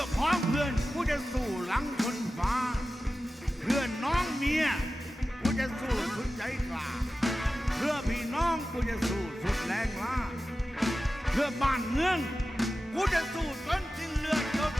อพ้องเพื่อนผู้จะสู้หลังชนฟ้า เพื่อนน้องเมียผู้จะสู้สุดใจกล้าเพื่อพี่น้องผู้จะสู้สุดแรงล้าเพื่อบ้านเมืองผู้จะสู้จนสิ้นเลือดจน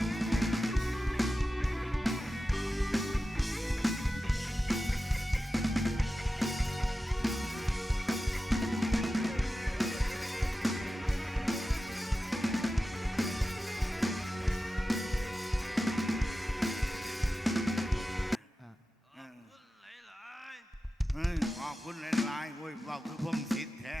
ายๆเว้ยเว่าคือผมสิทธิ์แท้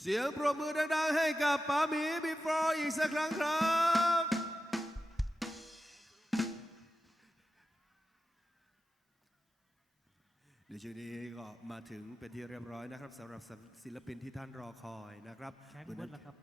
เสียงปรบมือดังๆให้กับป๋าหมี before อีกสักครั้งครับ ในช่วงนี้ก็มาถึงเป็นที่เรียบร้อยนะครับสำหรับศิลปินที่ท่านรอคอยนะครับแข็งวันเบินั้ดนแล้วครับ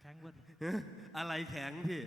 แข็งเบิดอะไรแข็งพี่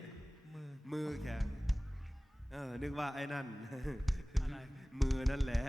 มือมือแข็ง เออ นึกว่าไอ้นั่น อะไร มือนั่นแหละ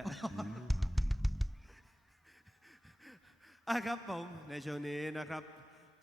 อะครับผมในช่วงนี้นะครับ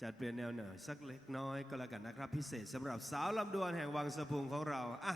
จัดเปลี่ยนแนวหน่อยสักเล็กน้อยก็แล้วกันนะครับ พิเศษสำหรับสาวลำดวนแห่งวังสะพุงของเราอะ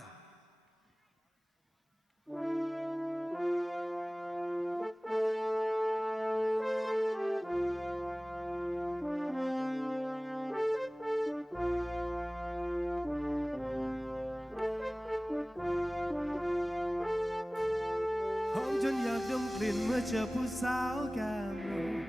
เจอผู้สาวแก้มนวล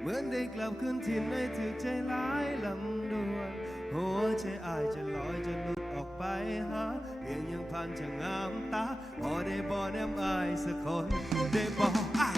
เหมือนได้กลับคืนถิ่นในถือใจร้ายลำดวนหัวใจอายจะลอยจะหลุดออกไปหาเพียงยังพันจะงามตาพอได้บอแนมอายสักคนได้บอกอะ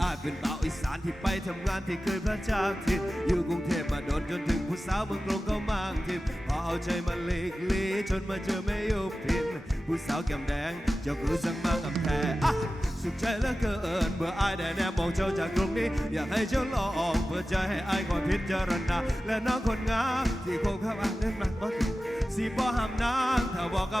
อายเป็นเบาวอีสานที่ไปทำงานที่เคยพระจากถิ่นอยู่กรุงเทพมาโดนจนถึงผู้สาวเมืองกรุงก็มางทิมพอเอาใจมาเล็กลีจนมาเจอไม่ยุบพินผู้สาวแก้มแดงเจ้าคือสั่งมากำแพอะ สุขใจเหลือเกินเมื่ออายได้แนบมองเจ้าจากตรงนี้ อยากให้เจ้าลองเพื่อใจให้อายคอยพิจารณาและน้องคนงามที่คงเข้าอายนั้นมันบ่ถึงสีบ่ห้ามนางถ้าบอกกั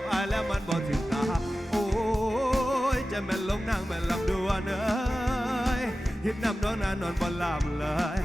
บอายแล้วมันบ่ถึงตาโอ้ยจะแม่นลงนางแม่นลำดวนเอ้ยหิดน้ำน้องนานนอนบ่หลับเลย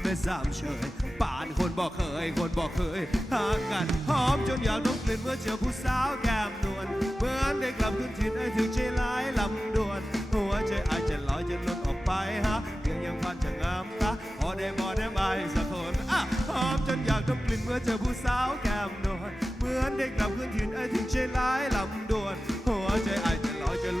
ไม่สามเฉยป่านคนบอกเคย คนบอกเคยหากันหอมจนอยากดมกลิ่นเมื่อเจอผู้สาวแก้มนวลเหมือนได้กลับคืนถิ่นไอ้ถึงใจร้ายลำดวน หัวใจอาจจะลอยจะหลุดออกไปฮะเพียงยังฟันจะงามตาพอได้บอได้ใบสักคนอะหอมจนอยากดมกลิ่นเมื่อเจอผู้สาวแก้มนวลเหมือนได้กลับคืนถิ่นไอ้ถึงใจร้ายลำดวน หัวใจอาจจะลอยจะห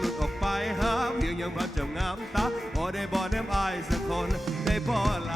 ลุดออกไปฮะเพียงยังฟันจะงามตาพอได้บอได้ใบสักคนได้บอลา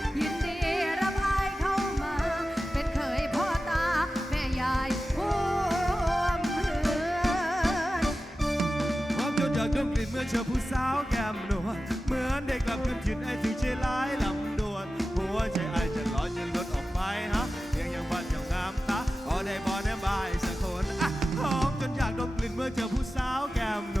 ผู้สาวแก้มนวลเหมือนได้กลับคืนถิ่นไอ้ที่ใจร้ายลำดวนหัวใจไอ้จะลอยจะลดออกไปฮะเพียงยังพันยังงามตาขอได้บอได้บายสักคนอะหอมจนอยากดมกลิ่นเมื่อเจอผู้สาวแก้มนวล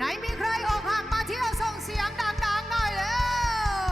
ไหนมีใครอกหักมาเที่ยวส่งเสียงดังๆหน่อยเร็ว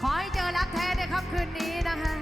ขอให้เจอรักแท้ในค่ำคืนนี้นะฮะ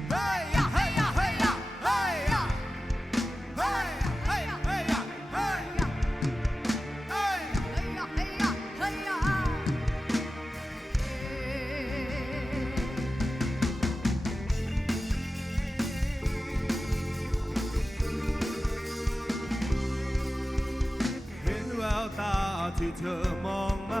ที่เธอมองมา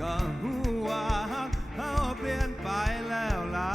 ก็หูว่าเขาเปลี่ยนไปแล้วล่ะ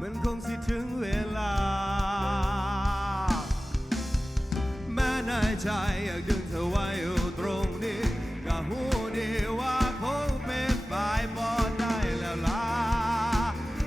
มันคงสิถึงเวลา แม้ในใจอยากดึงเธอไว้อยู่ตรงนี้ก็หูดีว่าคงเป็นไปบ่ได้แล้วล่ะ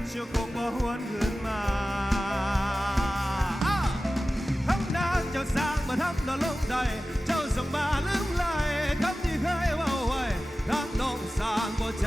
เชื่อคงบ่หวนคืนมาอ้าทำนางเจ้าสร้างมาทำนรกใด จ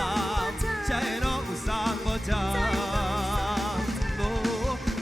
ำใจน้องสร้างบ่จำโอ้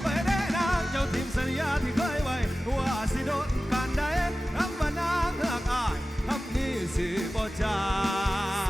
ไปได้นางเจ้าทิมสัญญาที่เคยไว้ว่าสิโดนปานใดทำว่านางเลือกอายทำนี้สิบ่จ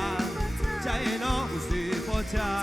ำใจน้องสิบ่จำ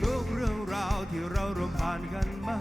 ทุกเรื่องราวที่เราร่วมผ่านกันมา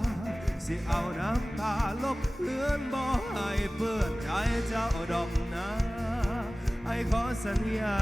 สิเอาน้ำตาลบเลือนบ่ให้เปื้อนใจเจ้าดอกนะ ไอ้ขอสัญญา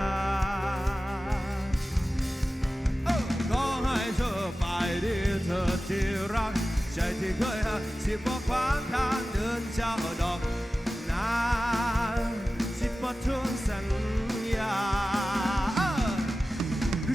ขอให้เธอไปดีเธอที่รัก ใจที่เคยหักสิบ่ขวามทางเดินเจ้าดอกนาสิบ่ทวงสัญญา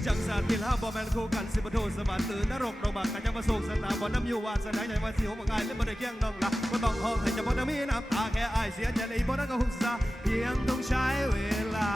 จังสารกินห้าบ่แมนคู่กันสิบโทสมาตื่นนรกดอกบักกันยังมาส่งสตาบ่น้ำอยู่วาสนาใหญ่ว่าสิหัวมังไงและบ่ได้เคียงดองละบ่ต้องห้องให้จะบ่ได้มีน้ำตาแค่อายเสียใจเลยบ่นั้นก็หุบซาเพียงต้องใช้เวลา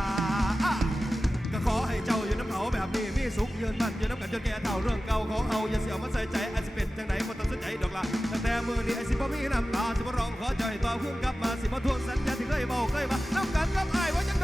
ก็ขอให้เจ้าอยู่น้ำเขาแบบนี้มีสุขยืนมันอยู่น้ำกันจนแก่เท่าเรื่องเก่าของเอาอย่าเสียมาใส่ใจไอ้สิเป็นจังไหนบ่ต้องสนใจดอกละตั้งแต่มือนี้ไอ้สิบ่มีน้ำตาสิบ่ร้องขอใจต่อคืนกลับมาสิบ่ทวงสัญญาที่เคยบอกเคยมาน้ำกันกับอ้ายว่าจัง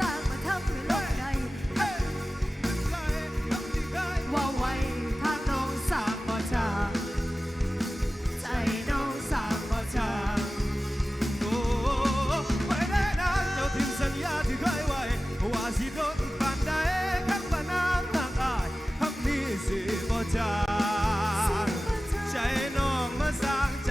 สร้างมาทำให้โลก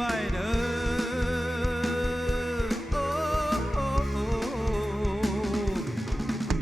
ไว้เด้อโอ้โอ้โอ้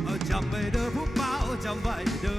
เอาจำไว้เด้อผู้เป้าจำไว้เด้อ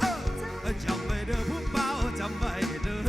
เออเอาจำไว้เด้อผู้เป้าจำไว้เด้อ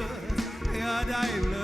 อย่าได้เล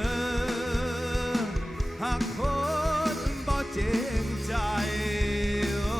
ยหากคนบ่จริงใจโอ้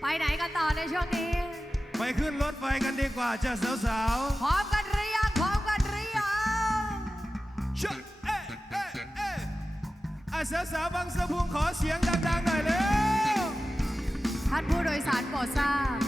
ไปไหนกันต่อในช่วงนี้ ไปขึ้นรถไฟกันดีกว่าจ้ะสาวพร้อมกันหรือยังพร้อมกันหรือยังๆเชอ สือสาวบางสะพุงขอเสียงดังๆหน่อยเร็วท่านผู้โดยสารโปรดทราบ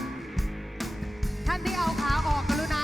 ท่านที่เอาขาออกกรุณา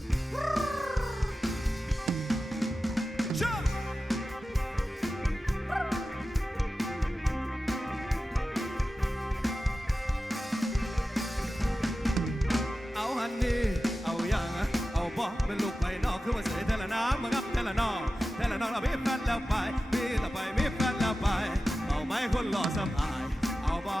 สำอาย เอาบอ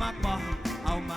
มากบอเอาไหม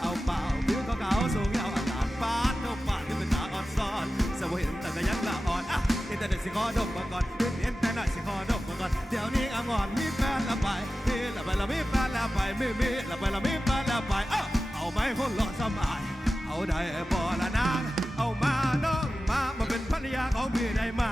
เอาเปล่าผิวขาวๆสูงยาวอลามปาดโนปาดที่เป็นตาอ่อนซ้อนสวยเห็นแต่ก็ยังละอ่อนอะเห็นแต่เด็กสิขอดมมาก่อนเห็นเห็นแต่หน่อยสิขอดมมาก่อนเดี๋ยวนี้อะงอนมีแฟนแล้วไปมีแล้วไปแล้วมีแฟนแล้วไปมีมีแล้วไปแล้วมีแฟนแล้วไปเอ้าเอาไหมคนหล่อสำอาย เอาได้บ่ละนางเอามาน้องมามาเป็นภรรยาของพี่ได้ไหม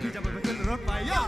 พี่จะไปขึ้นรถไฟโย่โ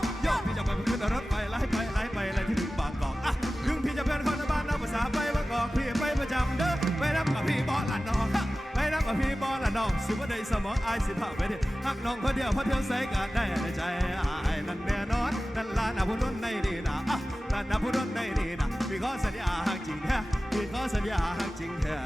สิว่าได้สมองอายสิพาไปเด้ฮักน้องคนเดียวเพราะเที่ยวใส่กันได้ในใจอายนั่นแน่นอนนั่นลานาผู้น้นในดีนะอะลานาผู้น้นในดีนะพี่ขอสัญญาฮักจริงแท้พี่ขอสัญญาฮักจริงแท้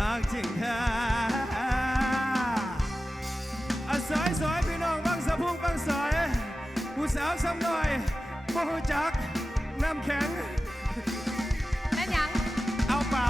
ฮักจริงแท้อาสายสอยพี่น้องบางสะพุงบางสอยผู้สาวซ้ำหน่อยบ่ฮู้จักน้ำแข็งแม่นยังเอาเปล่า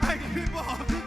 ไอ้กับพี่บอก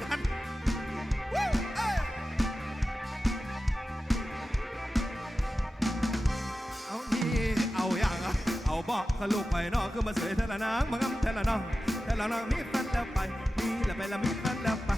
บอกขลูกไปนอกคือมาเสยเทละนางมางำเทละน้องเทละน้องมีแฟนแล้วไปมีแล้วไปแล้วมีแฟนแล้วไป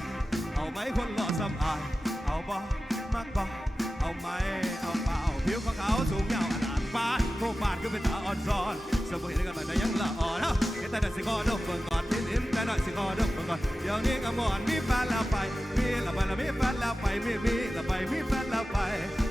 เอาไหมคนหล่อซ้ำอายเอาบอกมากบอกเอาไหมเอาเปล่าผิวขาวๆสูงยาวอลามปาดโคปาดก็เป็นตาอ่อนซ้อนสมบูรณ์กันมาแต่ยังละอ่อนเอ้าเห็นแต่เด็กสิคอดมเบิ่งก่อนที่นิ่มแต่หน่อยสิคอดมเบิ่งก่อนเดี๋ยวนี้ก็หมอนมีแฟนแล้วไปมีแล้วไปแล้วมีแฟนแล้วไปมีมีแล้วไปมีแฟนแล้วไป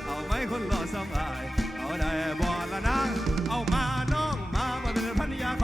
เอาไหมคนหล่อซ้ำอายเอาได้บ่ละนาง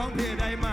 ของพี่ได้ไหม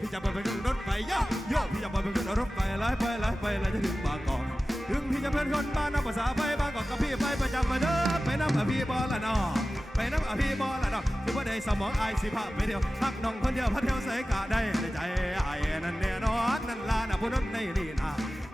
พี่จะไปไปขึ้นรถไฟโย่โย่พี่จะไปไปขึ้นรถไฟไล่ไปไล่ไปไล่จะถึงบางกอก ถึงพี่จะเป็นคนบ้านนับภาษาไปบางกอกกับพี่ไปประจำมาเด้อไปนับกับพี่บอละนอไปนับกับพี่บอละนอคือว่าได้สมองไอสิภาพไปเดียวพักน้องคนเดียวพัดเที่ยวใส่กะได้ในใจไอายนั่นแน่นอนนั่นลานะผู้นั้นในนี่นะ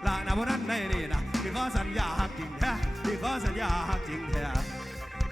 ลานะผู้นั้นในนี่นะพี่ขอสัญญาหักจริงแท้พี่ขอสัญญาหักจริงแท้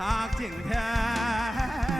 หักจริงแท้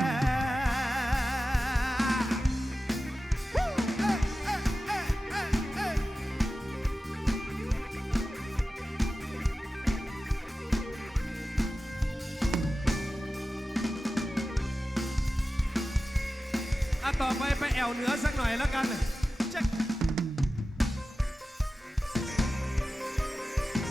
ต่อไปไปแอวเหนือสักหน่อยแล้วกัน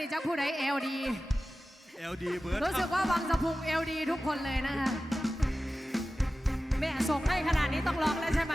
นี้จะผู้ใดเอลดีเอลดีเบิร์ดรู้สึกว่าวังสะพุงเอลดีทุกคนเลยนะคะแม่ส่งให้ขนาดนี้ต้องร้องแล้วใช่ไหม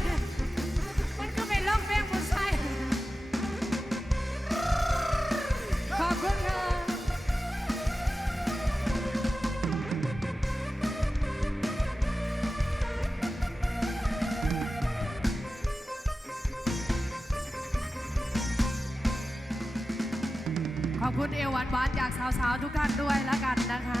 อบคุณเอวหวานหวานๆจากสาวๆทุกท่านด้วยแล้วกันนะคะ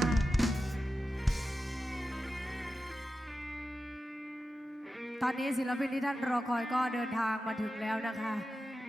ตอนนี้ศิลปินที่ท่านรอคอยก็เดินทางมาถึงแล้วนะคะ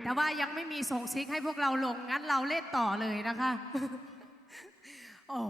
แต่ว่ายังไม่มีส่งซิกให้พวกเราลง งั้นเราเล่นต่อเลยนะคะ โอ้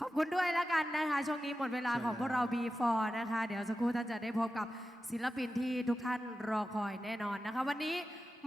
ขอบคุณด้วยแล้วกันนะคะ ช่วงนี้หมดเวลาของพวกเรา B4 นะคะ เดี๋ยวสักครู่ท่านจะได้พบกับศิลปินที่ทุกท่านรอคอยแน่นอนนะคะ วันนี้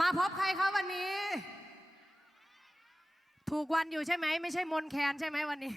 มาพบใครคะวันนี้ ถูกวันอยู่ใช่ไหมไม่ใช่มนแคนใช่ไหมวันนี้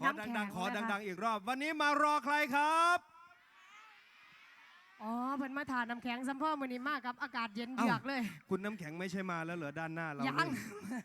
ขอดังๆขอดังๆ อีกรอบ วันนี้มารอใครครับๆอ๋อเพิ่นมาทานน้ำแข็งสัมพ่อมือนี้มากครับ อากาศเย็นเยือกเลย คุณน้ำแข็งไม่ใช่มาแล้วเหรอด้านหน้าเรายังนี่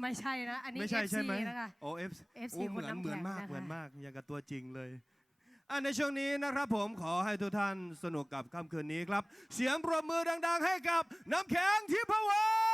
ไม่ใช่นะ อันนี้ไม่ใช่ FC ใช่ไหมนะคะโอเอฟ FC โอ้เหมือนคุณน้ำเหมือนแข็งมากนะคะเหมือนมากอย่างกับตัวจริงเลยอะในช่วงนี้นะครับผมขอให้ทุกท่านสนุกกับค่ำคืนนี้ครับ เสียงปรบมือดัง ๆ ให้กับน้ำแข็งทิพวรรณ